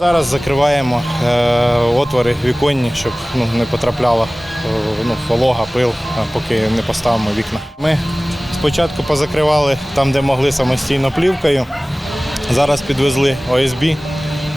Зараз закриваємо е, отвори віконні, щоб ну, не потрапляла е, ну, волога, пил, е, поки не поставимо вікна. Ми спочатку позакривали там, де могли самостійно плівкою. Зараз підвезли ОСБ.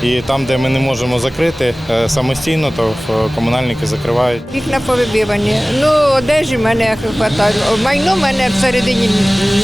І там, де ми не можемо закрити е, самостійно, то е, комунальники закривають. Вікна повибивані. Ну, одежі в мене хватає. Майно в мене всередині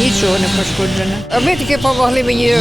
нічого не пошкоджено. А ви таки допомогли мені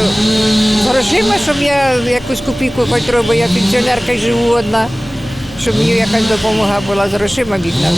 з грошима, щоб я якусь копійку хоч робила. Я пенсіонерка живу одна, щоб мені якась допомога була з грошима вікна.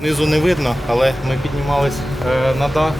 Знизу не видно, але ми піднімались е, на дах.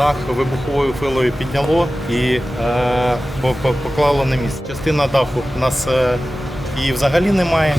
Дах вибуховою хвилою підняло і е, по- по- поклало на місце. Частина даху у нас е, її взагалі немає,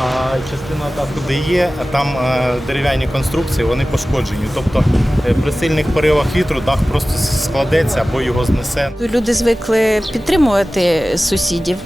а частина даху, де є, там е, дерев'яні конструкції, вони пошкоджені. Тобто е, при сильних поривах вітру дах просто складеться або його знесе. Люди звикли підтримувати сусідів,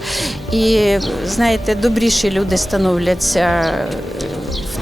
і знаєте, добріші люди становляться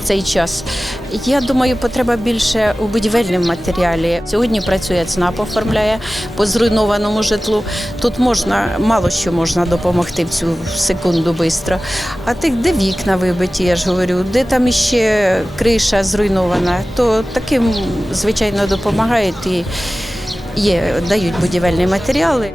цей час. Я думаю, потреба більше у будівельному матеріалі. Сьогодні працює ЦНАП, оформляє по зруйнованому житлу. Тут можна мало що можна допомогти в цю секунду швидко. А тих, де вікна вибиті, я ж говорю, де там іще криша зруйнована, то таким звичайно допомагають і є, дають будівельні матеріали.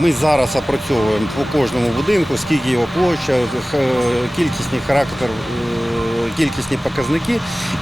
Ми зараз опрацьовуємо по кожному будинку, скільки його площа, кількісний характер, е, кількісні показники.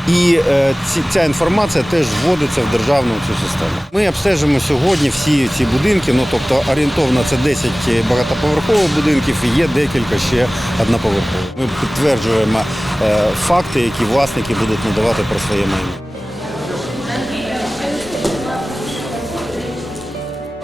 І е, ця інформація теж вводиться в державну цю систему. Ми обстежимо сьогодні всі ці будинки, ну тобто орієнтовно це 10 багатоповерхових будинків і є декілька ще одноповерхових. Ми підтверджуємо е, факти, які власники будуть надавати про своє майно.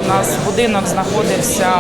У нас будинок знаходився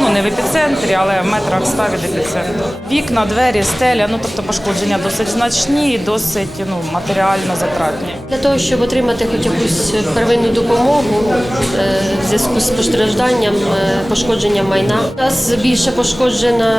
ну, не в епіцентрі, але в метрах ста від епіцентру. Вікна, двері, стеля, ну тобто пошкодження досить значні і досить ну, матеріально затратні. Для того, щоб отримати хоч якусь первинну допомогу е, в зв'язку з постражданням, е, пошкодженням майна. У нас більше пошкоджено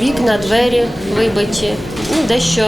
вікна, двері вибиті, ну, дещо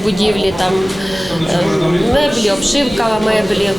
в будівлі, там е, меблі, обшивка меблів,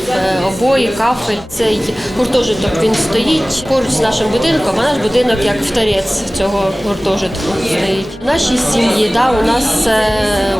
обої, кафель. Цей гуртожиток він стоїть поруч з нашим будинком, а наш будинок як вторець цього гуртожитку стоїть. Нашій сім'ї да, у нас е,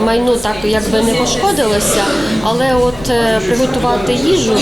майно так якби не пошкодилося, але от е, приготувати їжу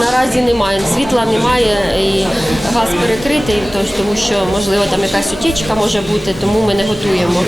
наразі немає. Світла немає і газ перекритий, тому що можливо там якась утічка може бути, тому ми не готуємо.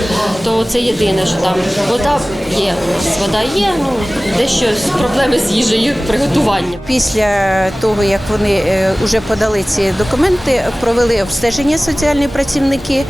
То це єдине, що там вода є. Вода є, ну дещо проблеми з їжею приготування. Після того, як вони вже подали ці документи, провели обстеження соціальні працівники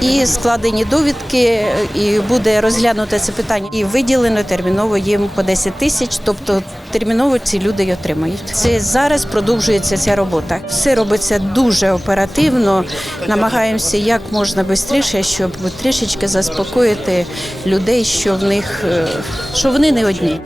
і складені довідки, і буде розглянуто це питання. І виділено терміново їм по 10 тисяч, тобто терміново ці люди й отримають. Це зараз продовжується ця робота. Все робиться дуже оперативно. Намагаємося як можна швидше, щоб трішечки заспокоїти людей, що в них е, що вони не одні.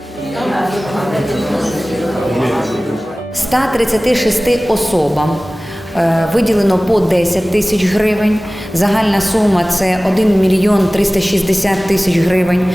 136 особам е, виділено по 10 тисяч гривень. Загальна сума це 1 мільйон 360 тисяч гривень.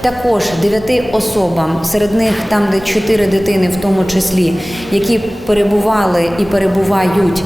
Також 9 особам, серед них там, де 4 дитини, в тому числі, які перебували і перебувають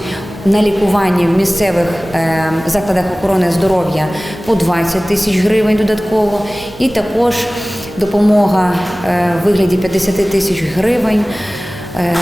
на лікуванні в місцевих е, закладах охорони здоров'я по 20 тисяч гривень додатково. І також допомога е, в вигляді 50 тисяч гривень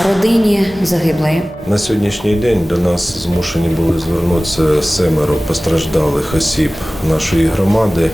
родині загиблої. На сьогоднішній день до нас змушені були звернутися семеро постраждалих осіб нашої громади.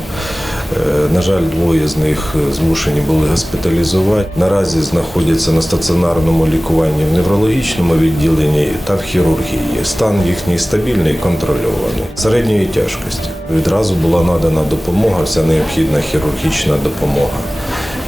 Е, На жаль, двоє з них змушені були госпіталізувати. Наразі знаходяться на стаціонарному лікуванні в неврологічному відділенні та в хірургії. Стан їхній стабільний і контрольований. Середньої тяжкості. Відразу була надана допомога, вся необхідна хірургічна допомога.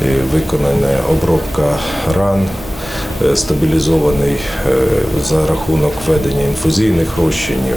Е, Виконана обробка ран, е, стабілізований е, за рахунок введення інфузійних розчинів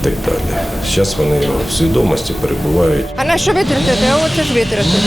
і так далі. Зараз вони в свідомості перебувають. А на що витратити? А оце ж витратити.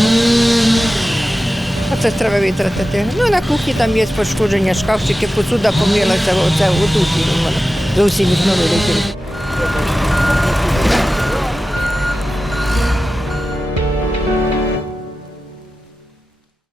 Оце ж треба витратити. Ну, на кухні там є пошкодження, шкафчики, посуда помилася, оце отут. Зовсім вилетіло.